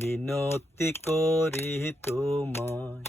মিনতি করি তোমায়,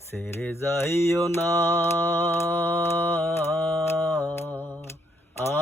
সেরে যাইও না।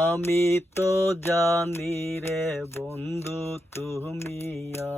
আমি তো জানি রে বন্ধু, তুমি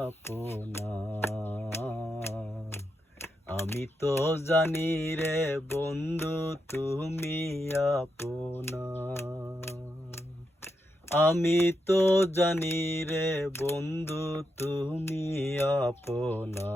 আপনা আমি তো জানি রে বন্ধু, তুমি আপনা আমি তো জানি রে বন্ধু, তুমি আপনা।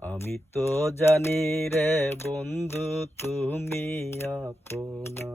আমি তো জানি রে বন্ধু, তুমি আপনা।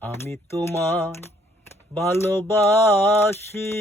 আমি তোমায় ভালোবাসি।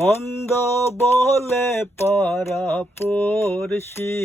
মন্দ বলে পারা পড়শি।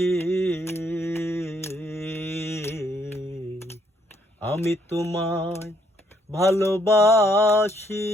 আমি তোমায় ভালোবাসি।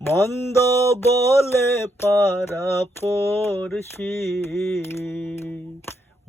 মন্দ বলে পারা পড়শি।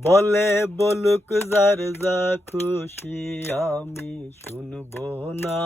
বলে বলুক যার যা খুশি আমি শুনব না।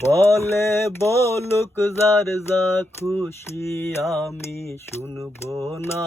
বলে বলুক যার যা খুশি আমি শুনব না।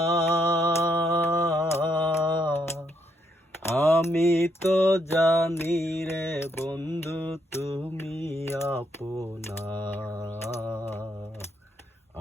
আমি তো জানি রে বন্ধু, তুমি আপনা।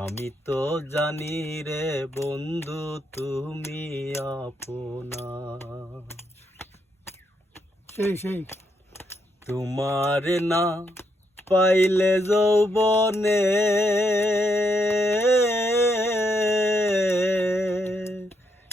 আমি তো জানি রে বন্ধু তুমি আপনা সেই সেই। তোমার না পাইলে যৌবনে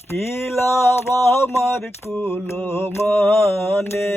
হিলাব আমার কুলো মানে।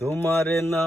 তোমার না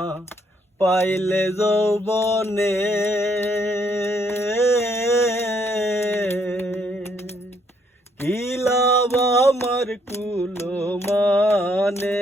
পাইলে যৌবনে। আমার কুলো মানে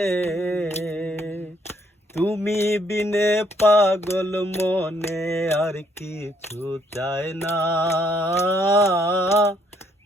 তুমি বিনে পাগল মনে আর কিছু চায় না।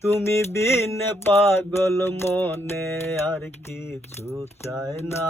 তুমি বিন পাগল মনে আর কিছু চায় না।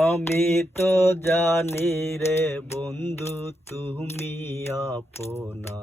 আমি তো জানি রে বন্ধু, তুমি আপনা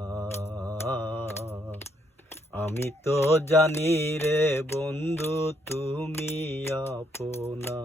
আমি তো জানি রে বন্ধু, তুমি আপনা